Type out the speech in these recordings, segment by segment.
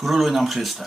Króluj nam Chryste.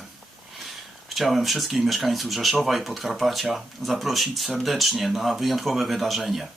Chciałem wszystkich mieszkańców Rzeszowa i Podkarpacia zaprosić serdecznie na wyjątkowe wydarzenie.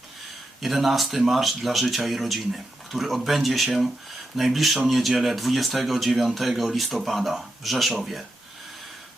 11 Marsz dla Życia i Rodziny, który odbędzie się w najbliższą niedzielę 29 listopada w Rzeszowie.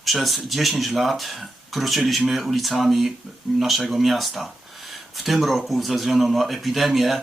Przez 10 lat kroczyliśmy ulicami naszego miasta. W tym roku, ze względu na epidemię,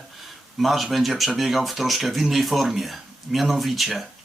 marsz będzie przebiegał w troszkę w innej formie. Mianowicie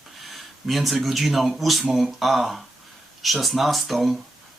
między godziną 8 a 16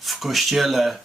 w kościele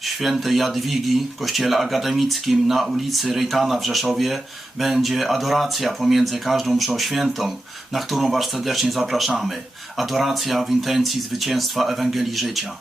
świętej Jadwigi, kościele akademickim na ulicy Rejtana w Rzeszowie będzie adoracja pomiędzy każdą mszą świętą, na którą Was serdecznie zapraszamy. Adoracja w intencji zwycięstwa Ewangelii Życia.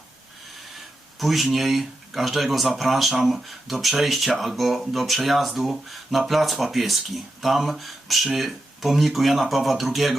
Później każdego zapraszam do przejścia albo do przejazdu na Plac Papieski. Tam przy pomniku Jana Pawła II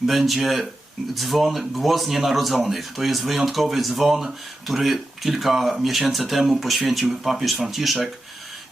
będzie dzwon Głos Nienarodzonych. To jest wyjątkowy dzwon, który kilka miesięcy temu poświęcił papież Franciszek.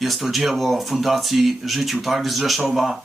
Jest to dzieło Fundacji Życiu Tak z Rzeszowa.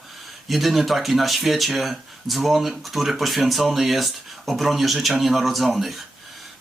Jedyny taki na świecie dzwon, który poświęcony jest obronie życia nienarodzonych.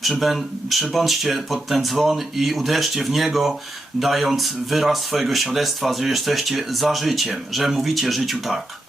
Przybę- Przybądźcie pod ten dzwon i uderzcie w niego, dając wyraz swojego świadectwa, że jesteście za życiem, że mówicie życiu tak.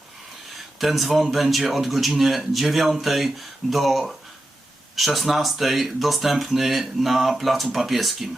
Ten dzwon będzie od godziny 9 do 16 dostępny na Placu Papieskim.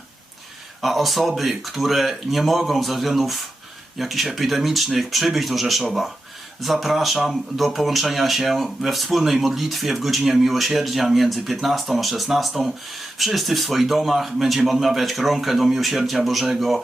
A osoby, które nie mogą ze względów jakichś epidemicznych przybyć do Rzeszowa, zapraszam do połączenia się we wspólnej modlitwie w godzinie miłosierdzia między 15 a 16. Wszyscy w swoich domach będziemy odmawiać kronkę do miłosierdzia Bożego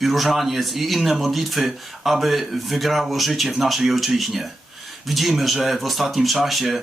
i różaniec i inne modlitwy, aby wygrało życie w naszej ojczyźnie. Widzimy, że w ostatnim czasie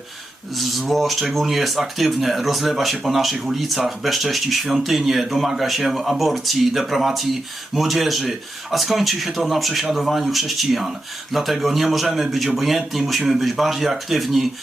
zło szczególnie jest aktywne, rozlewa się po naszych ulicach, bezcześci świątynie, domaga się aborcji, deprawacji młodzieży, a skończy się to na prześladowaniu chrześcijan. Dlatego nie możemy być obojętni, musimy być bardziej aktywni,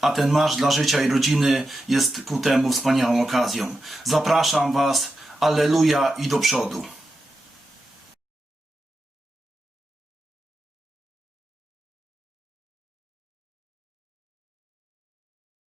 a ten Marsz dla Życia i Rodziny jest ku temu wspaniałą okazją. Zapraszam Was, Alleluja i do przodu.